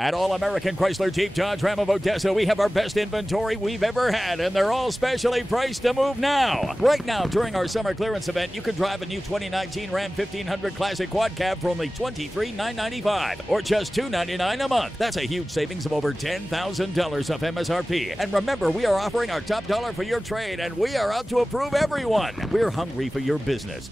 At All American Chrysler Jeep Dodge Ram of Odessa, we have our best inventory we've ever had, and they're all specially priced to move now. Right now, during our summer clearance event, you can drive a new 2019 Ram 1500 Classic Quad Cab for only $23,995 or just $299 a month. That's a huge savings of over $10,000 off MSRP. And remember, we are offering our top dollar for your trade, and we are out to approve everyone. We're hungry for your business.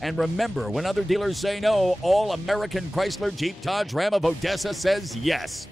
And remember, when other dealers say no, All American Chrysler Jeep Dodge Ram of Odessa says yes.